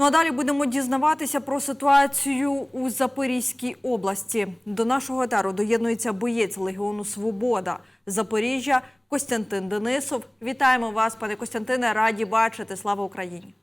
Ну а далі будемо дізнаватися про ситуацію у Запорізькій області. До нашого етеру доєднується боєць Легіону Свобода Запоріжжя Костянтин Денисов. Вітаємо вас, пане Костянтине. Раді бачити. Слава Україні!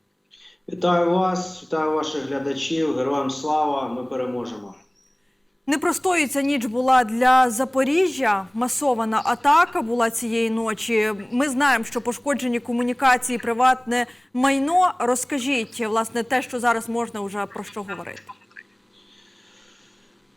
Вітаю вас, вітаю ваших глядачів. Героям слава! Ми переможемо. Непростою ця ніч була для Запоріжжя. Масована атака була цієї ночі. Ми знаємо, що пошкоджені комунікації, приватне майно. Розкажіть, власне, те, що зараз можна вже про що говорити.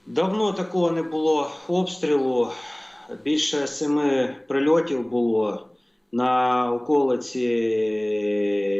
Давно такого не було обстрілу. Більше семи прильотів було на околиці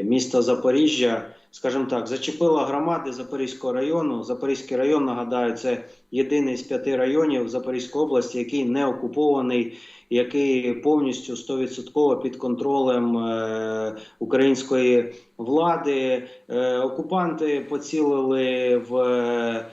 міста Запоріжжя. Скажімо так, зачепила громади Запорізького району. Запорізький район, нагадаю, це єдиний з п'яти районів Запорізької області, який не окупований, який повністю 100% під контролем е, української влади. Е, окупанти поцілили в. Е,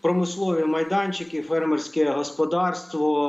Промислові майданчики, фермерське господарство,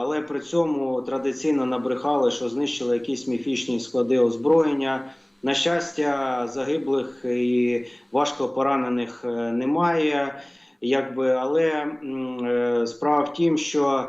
але при цьому традиційно набрехали, що знищили якісь міфічні склади озброєння. На щастя, загиблих і важко поранених е, немає, якби, але е, справа в тім, що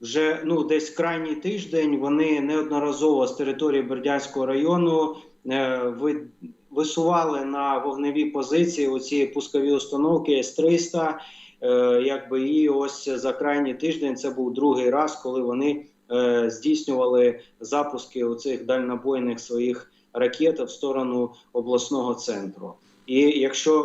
вже ну, десь крайній тиждень вони неодноразово з території Бердянського району е, ви- висували на вогневі позиції оці пускові установки С-300. Е, якби, і ось за крайній тиждень це був другий раз, коли вони е, здійснювали запуски оцих дальнобойних своїх ракет в сторону обласного центру. І якщо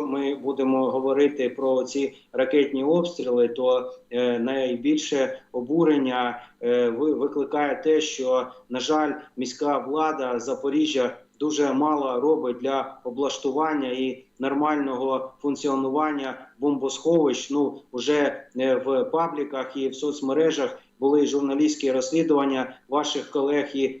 ми будемо говорити про ці ракетні обстріли, то е, найбільше обурення е, викликає те, що на жаль, міська влада Запоріжжя дуже мало робить для облаштування і нормального функціонування бомбосховищ. Ну вже е, в пабліках і в соцмережах були журналістські розслідування ваших колег, і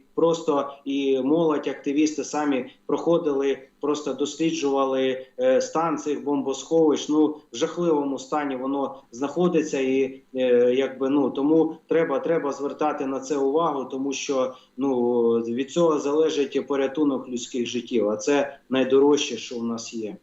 просто і молодь, активісти самі проходили, просто досліджували е, стан цих бомбосховищ. Ну в жахливому стані воно знаходиться, і е, якби ну тому треба, треба звертати на це увагу, тому що ну від цього залежить порятунок людських життів. А це найдорожче, що у нас є.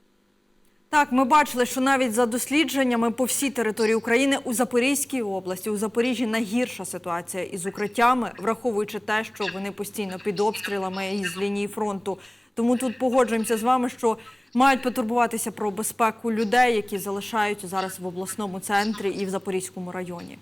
Так, ми бачили, що навіть за дослідженнями по всій території України у Запорізькій області, у Запоріжжі найгірша ситуація із укриттями, враховуючи те, що вони постійно під обстрілами із лінії фронту. Тому тут погоджуємося з вами, що мають потурбуватися про безпеку людей, які залишаються зараз в обласному центрі і в Запорізькому районі.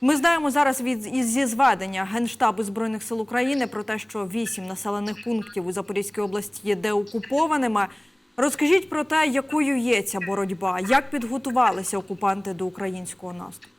Ми знаємо зараз від зі зведення Генштабу Збройних сил України про те, що вісім населених пунктів у Запорізькій області є деокупованими. Розкажіть про те, якою є ця боротьба, як підготувалися окупанти до українського наступу.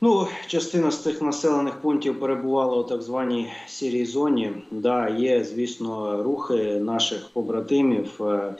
Ну, частина з цих населених пунктів перебувала у так званій сірій зоні. Да, є, звісно, рухи наших побратимів. Е,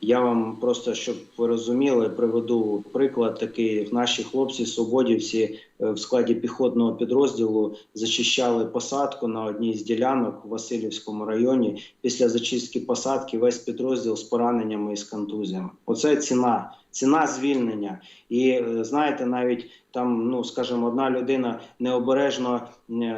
Я вам просто щоб ви розуміли, приведу приклад такий. Наші хлопці свободівці е, в складі піхотного підрозділу зачищали посадку на одній з ділянок у Васильівському районі. Після зачистки посадки весь підрозділ з пораненнями і з контузіями. Оце ціна, ціна звільнення. І е, знаєте, навіть там, ну скажімо, одна людина необережно е,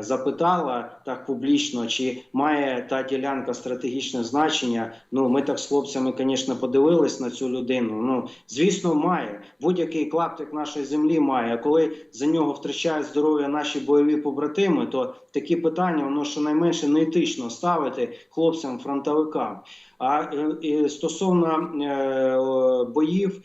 запитала так публічно, чи має та ділянка стратегічне значення. Ну, ми так з хлопцями, звісно, подивились на цю людину. Ну, звісно, має. Будь-який клаптик нашої землі має. А коли за нього втрачають здоров'я наші бойові побратими, то такі питання воно щонайменше не етично ставити хлопцям-фронтовикам. А е, і стосовно е, боїв.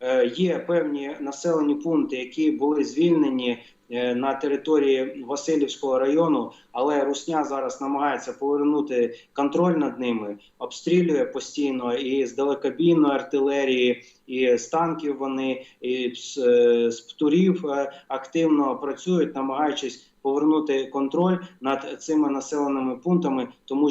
Е, Є певні населені пункти, які були звільнені е, на території Васильівського району, але Русня зараз намагається повернути контроль над ними, обстрілює постійно і з далекобійної артилерії, і з танків вони, і з, е, з птурів активно працюють, намагаючись повернути контроль над цими населеними пунктами, тому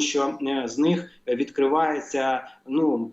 що з них відкривається ну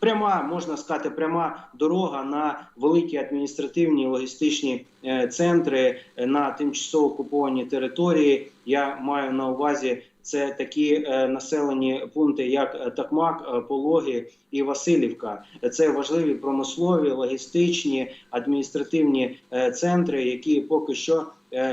пряма, можна сказати, пряма дорога на великі адміністративні логістичні е, центри е, на тимчасово окупованій території. Я маю на увазі. Це такі е, населені пункти, як Такмак, Пологи і Васильівка. Це важливі промислові, логістичні, адміністративні центри, які поки що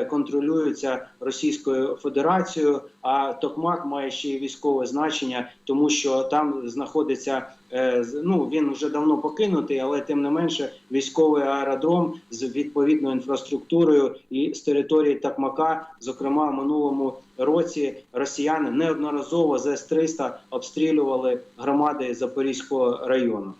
контролюються Російською Федерацією. А Токмак має ще й військове значення, тому що там знаходиться е, ну він вже давно покинутий, але тим не менше військовий аеродром з відповідною інфраструктурою і з території Токмака, зокрема в минулому році, росіяни неодноразово з С-300 обстрілювали громади Запорізького району.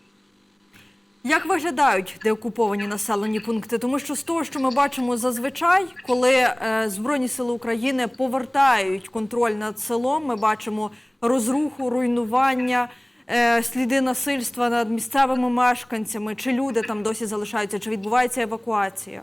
Як виглядають деокуповані населені пункти? Тому що з того, що ми бачимо зазвичай, коли е, Збройні сили України повертають контроль над селом, ми бачимо розруху, руйнування, е, сліди насильства над місцевими мешканцями, чи люди там досі залишаються, чи відбувається евакуація.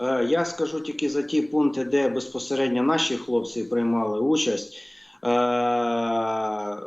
Е, Я скажу тільки за ті пункти, де безпосередньо наші хлопці приймали участь. Е,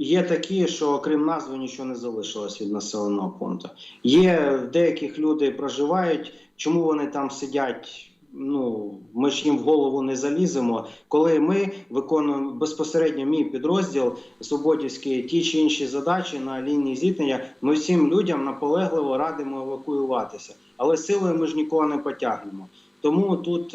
Є такі, що окрім назви нічого не залишилось від населеного пункту. Є деяких люди проживають. Чому вони там сидять? Ну ми ж їм в голову не заліземо. Коли ми виконуємо безпосередньо мій підрозділ Свободівський ті чи інші задачі на лінії зіткнення, ми всім людям наполегливо радимо евакуюватися, але силою ми ж нікого не потягнемо. Тому тут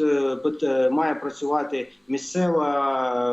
е, е, має працювати місцеве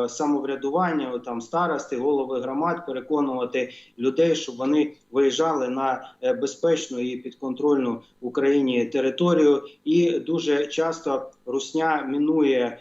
е, самоврядування, там старости, голови громад, переконувати людей, щоб вони виїжджали на безпечну і підконтрольну Україні територію. І дуже часто Русня мінує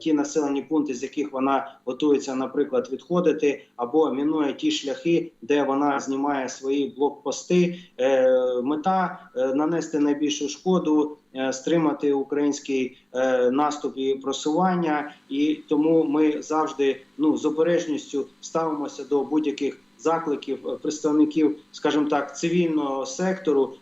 ті населені пункти, з яких вона готується, наприклад, відходити, або мінує ті шляхи, де вона знімає свої блокпости. Е, мета е, нанести найбільшу шкоду, е, стримати український е, наступ і просування, і тому ми завжди ну з обережністю ставимося до будь-яких закликів е, представників, скажімо так, цивільного сектору,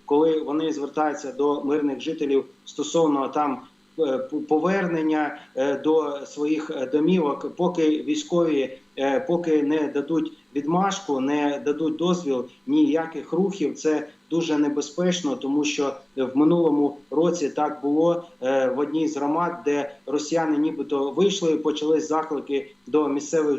коли вони звертаються до мирних жителів стосовно там. Е, Повернення е, до своїх е, домівок, поки військові, поки не дадуть відмашку, не дадуть дозвіл ніяких рухів. Це дуже небезпечно, тому що в минулому році так було е, в одній з громад, де росіяни нібито вийшли, почались заклики до місцевих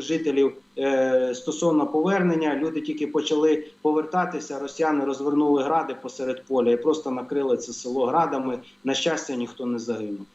жителів е, стосовно повернення. Люди тільки почали повертатися. Росіяни розвернули гради посеред поля і просто накрили це село градами. На щастя, ніхто не загинув.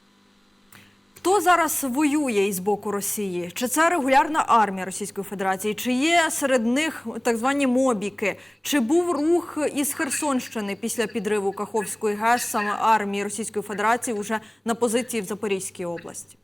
Хто зараз воює із боку Росії? Чи це регулярна армія Російської Федерації? Чи є серед них так звані мобіки? Чи був рух із Херсонщини після підриву Каховської ГЕС саме армії Російської Федерації уже на позиції в Запорізькій області?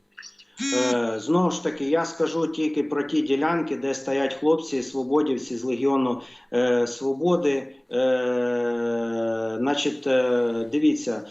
Е, Знову ж таки, я скажу тільки про ті ділянки, де стоять хлопці, свободівці з Легіону е, Свободи. Е, значить, е, дивіться,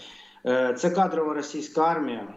е, це кадрова російська армія.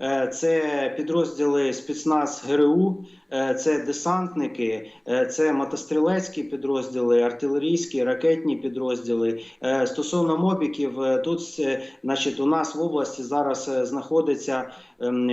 Е, Це підрозділи спецназ ГРУ, е, це десантники, е, це мотострілецькі підрозділи, артилерійські, ракетні підрозділи. Стосовно мобіків, тут значить, у нас в області зараз знаходиться ем,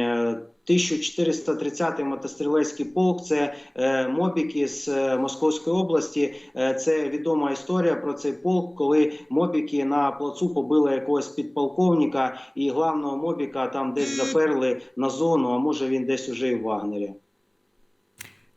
1430-й мотострілецький полк. Це е, мобіки з е, Московської області. Е, Це відома історія про цей полк, коли мобіки на плацу побили якогось підполковника, і главного мобіка там десь заперли на зону, а може він десь уже і в Вагнері.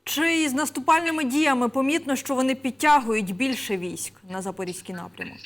Чи з наступальними діями помітно, що вони підтягують більше військ на запорізький напрямок?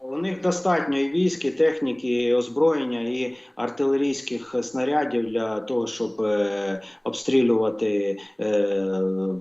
У них достатньо і військ, і техніки, і озброєння, і артилерійських снарядів для того, щоб е, обстрілювати е,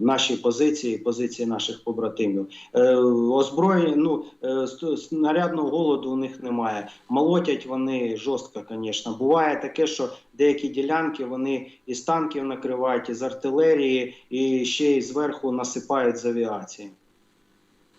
наші позиції, позиції наших побратимів. Е, озброєння, ну е, снарядного голоду у них немає. Молотять вони жорстко, звісно. Буває таке, що деякі ділянки вони із танків накривають, із артилерії, і ще й зверху насипають з авіації.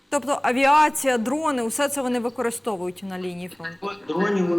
Тобто авіація, дрони, усе це вони використовують на лінії фронту. Дронів у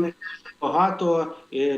багато,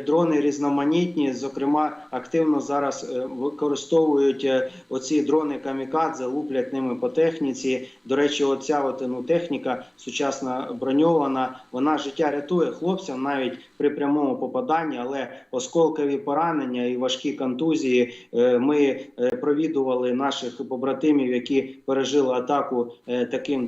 дрони різноманітні. Зокрема, активно зараз е, використовують е, оці дрони камікадзе, луплять ними по техніці. До речі, оця от, ну, техніка сучасна броньована, вона життя рятує хлопцям навіть при прямому попаданні, але осколкові поранення і важкі контузії. е, Ми провідували наших побратимів, які пережили атаку е, таким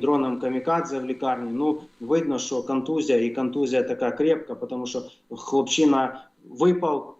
дроном камікадзе в лікарні. Ну видно, що контузія і контузія така крепка, тому що хлопчина випав.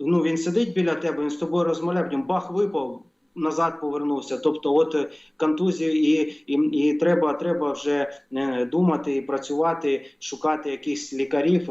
Ну він сидить біля тебе, він з тобою розмовляє, потім бах випав. Назад повернувся. Тобто, от контузію, і, і, і треба, треба вже е, думати і працювати, шукати якихось лікарів.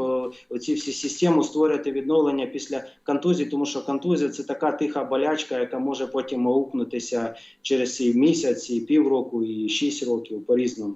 Оці всі систему створювати відновлення після контузії, тому що контузія це така тиха болячка, яка може потім аукнутися через і місяць, і півроку, і шість років по різному.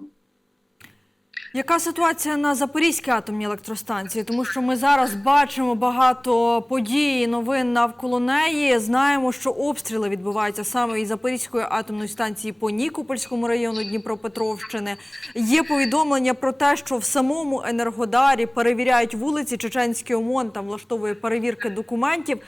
Яка ситуація на Запорізькій атомній електростанції? Тому що ми зараз бачимо багато подій, і новин навколо неї. Знаємо, що обстріли відбуваються саме із Запорізької атомної станції по Нікопольському району Дніпропетровщини. Є повідомлення про те, що в самому Енергодарі перевіряють вулиці. Чеченський ОМОН там влаштовує перевірки документів.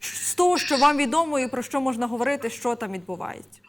З того, що вам відомо, і про що можна говорити, що там відбувається.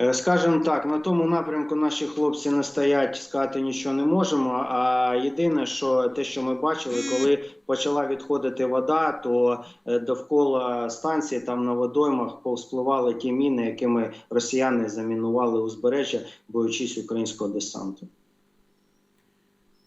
Е, Скажімо так, на тому напрямку наші хлопці не стоять, сказати нічого не можемо. А єдине, що те, що ми бачили, коли почала відходити вода, то е, довкола станції там на водоймах повспливали ті міни, якими росіяни замінували узбережжя, боючись українського десанту.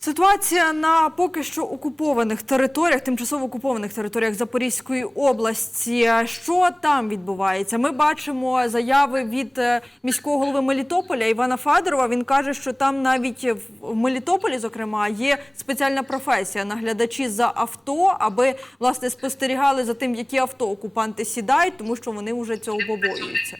Ситуація на поки що окупованих територіях, тимчасово окупованих територіях Запорізької області. Що там відбувається? Ми бачимо заяви від е, міського голови Мелітополя Івана Федорова. Він каже, що там навіть в Мелітополі, зокрема, є спеціальна професія наглядачі за авто, аби власне спостерігали за тим, які авто окупанти сідають, тому що вони вже цього побоюються.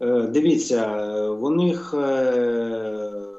Е, Дивіться, е, в них е,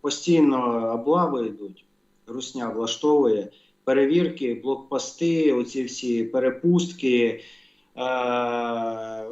постійно облави йдуть, русня влаштовує перевірки, блокпости, оці всі перепустки. Е,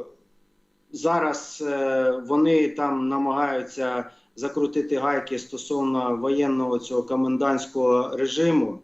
Зараз е, вони там намагаються закрутити гайки стосовно воєнного цього комендантського режиму.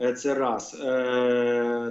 Е, Це раз.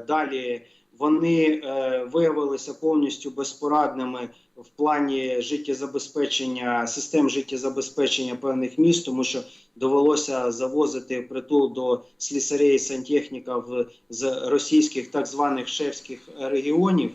Далі вони е, виявилися повністю безпорадними в плані життєзабезпечення систем життєзабезпечення певних міст, тому що довелося завозити притул до слісарей сантехніка з російських так званих шефських регіонів.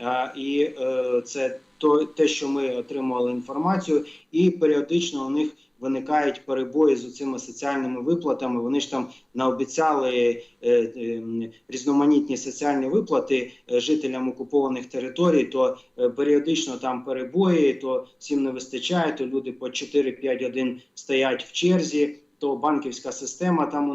Е, І е, це то те, що ми отримували інформацію, і періодично у них виникають перебої з цими соціальними виплатами. Вони ж там наобіцяли е, е, різноманітні соціальні виплати е, жителям окупованих територій. То періодично там перебої, то всім не вистачає, то люди по 4-5 годин стоять в черзі. То банківська система там у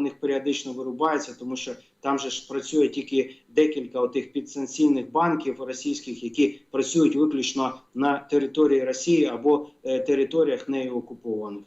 них періодично вирубається, тому що там же ж працює тільки декілька отих підсанкційних банків російських, які працюють виключно на території Росії або територіях нею окупованих.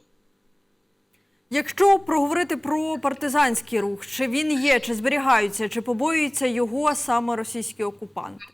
Якщо проговорити про партизанський рух, чи він є, чи зберігаються, чи побоюються його саме російські окупанти?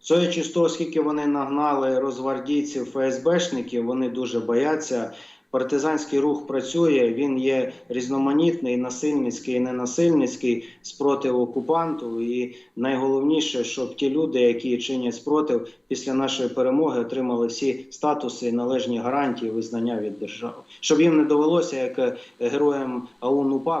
Судячи з того, скільки вони нагнали розгвардійців ФСБшників, вони дуже бояться. Партизанський рух працює, він є різноманітний, насильницький, і ненасильницький спротив окупанту. І найголовніше, щоб ті люди, які чинять спротив після нашої перемоги, отримали всі статуси і належні гарантії визнання від держави, щоб їм не довелося, як е, героям АУН УПА,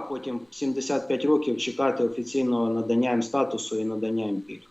потім 75 років чекати офіційного надання їм статусу і надання їм пільг.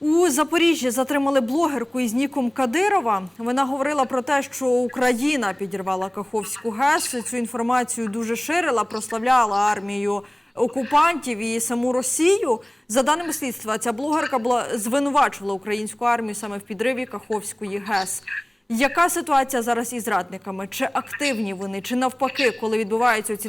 У Запоріжжі затримали блогерку із ніком Кадирова. Вона говорила про те, що Україна підірвала Каховську ГЕС. Цю інформацію дуже ширила, прославляла армію окупантів і саму Росію. За даними слідства, ця блогерка була звинувачувала українську армію саме в підриві Каховської ГЕС. Яка ситуація зараз із радниками? Чи активні вони, чи навпаки, коли відбуваються ці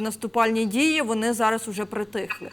наступальні дії, вони зараз уже притихли?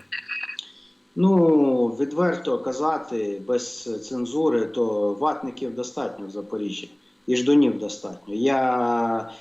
Ну, відверто казати без цензури, то ватників достатньо в Запоріжжі і ждунів достатньо. Я,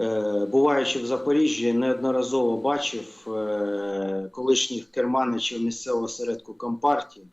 е, буваючи в Запоріжжі, неодноразово бачив е, колишніх керманичів місцевого середку Компартії.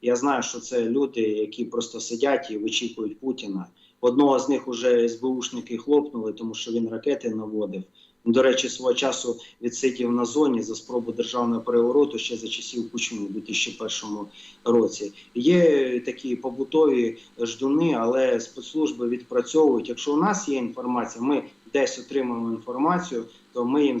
Я знаю, що це люди, які просто сидять і вичікують Путіна. Одного з них уже СБУшники хлопнули, тому що він ракети наводив. До речі, свого часу відсидів на зоні за спробу державного перевороту ще за часів Кучми у 2001 році. Є такі побутові ждуни, але спецслужби відпрацьовують. Якщо у нас є інформація, ми десь отримаємо інформацію, то ми їм,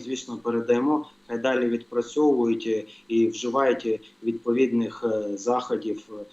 звісно, передаємо. Хай далі відпрацьовують і вживають відповідних е, заходів. е,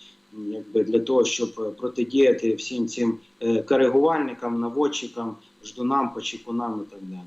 Якби для того, щоб протидіяти всім цим е, коригувальникам, наводчикам, ждунам, почекунам і так далі.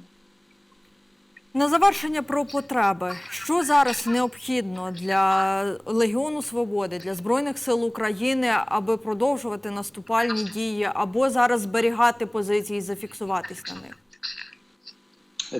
На завершення про потреби. Що зараз необхідно для Легіону Свободи, для Збройних сил України, аби продовжувати наступальні дії, або зараз зберігати позиції і зафіксуватись на них?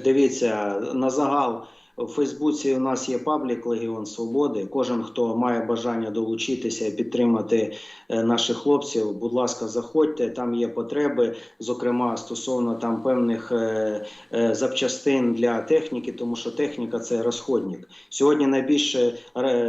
Дивіться, на загал у Фейсбуці у нас є паблік Легіон Свободи. Кожен, хто має бажання долучитися і підтримати е, наших хлопців, будь ласка, заходьте. Там є потреби, зокрема стосовно там певних е, е, запчастин для техніки, тому що техніка це розходник. Сьогодні найбільше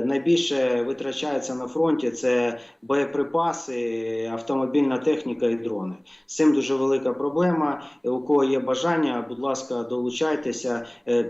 найбільше витрачається на фронті це боєприпаси, автомобільна техніка і дрони. З цим дуже велика проблема. У кого є бажання, будь ласка, долучайтеся, е,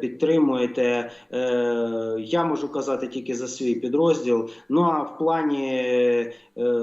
Е, Я можу казати тільки за свій підрозділ. Ну а в плані е,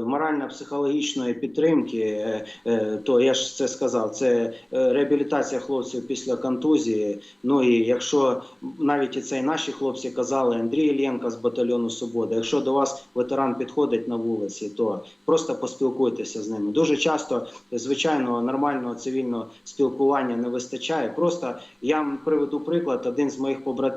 морально-психологічної підтримки, е, е, то я ж це сказав, це е, реабілітація хлопців після контузії. Ну і якщо навіть і це і наші хлопці казали, Андрій Ілєнко з батальйону Свобода, якщо до вас ветеран підходить на вулиці, то просто поспілкуйтеся з ними. Дуже часто, звичайно, нормального цивільного спілкування не вистачає. Просто я вам приведу приклад. Один з моїх побратимів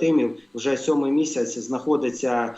вже сьомий місяць знаходиться.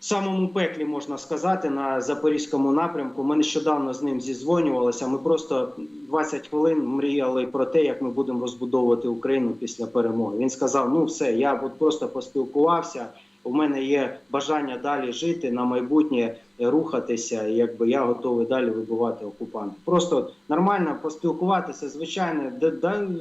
В самому пеклі можна сказати на запорізькому напрямку. Ми нещодавно з ним зізвонювалися. Ми просто 20 хвилин мріяли про те, як ми будемо розбудовувати Україну після перемоги. Він сказав: Ну, все, я от просто поспілкувався. У мене є бажання далі жити на майбутнє рухатися, і якби я готовий далі вибивати окупантів. Просто нормально поспілкуватися, звичайно,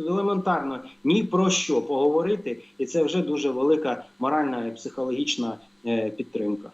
елементарно ні про що поговорити, і це вже дуже велика моральна і психологічна е, підтримка.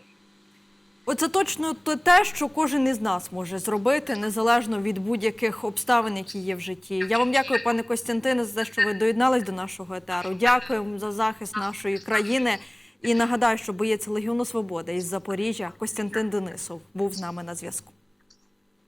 Оце точно то те, що кожен із нас може зробити, незалежно від будь-яких обставин, які є в житті. Я вам дякую, пане Костянтине, за те, що ви доєднались до нашого етеру. Дякуємо за захист нашої країни. І нагадаю, що боєць Легіону Свободи із Запоріжжя Костянтин Денисов був з нами на зв'язку.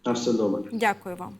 На все добре. Дякую вам.